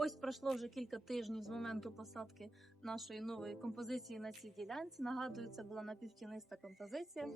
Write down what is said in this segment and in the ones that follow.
Ось пройшло вже кілька тижнів з моменту посадки нашої нової композиції на цій ділянці. Нагадую, це була напівтіниста композиція.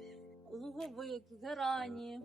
Луговик, герані,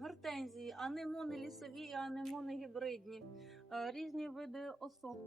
гортензії, анемони лісові, анемони гібридні, е, різні види осок.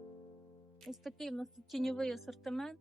Ось такий в нас тіньовий асортимент.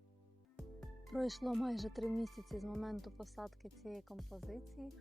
Пройшло майже три місяці з моменту посадки цієї композиції.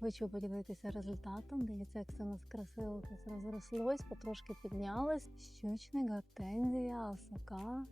Хочу поділитися результатом. Дивіться, як це у нас красиво тут розрослось, потрошки піднялось. Щучник, гортензія, осока,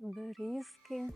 берізки,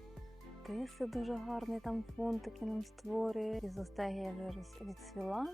тиси дуже гарний там фунтики нам створює. Ізостегія вже відсвіла.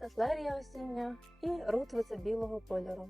Саслерія осіння і рутвиця білого кольору.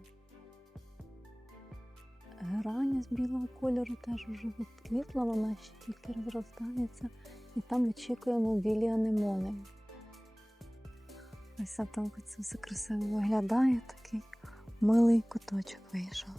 З білого кольору теж вже відквітла, вона ще тільки розростається. І там очікуємо білі анемони. Ось так це все красиво виглядає, такий милий куточок вийшов.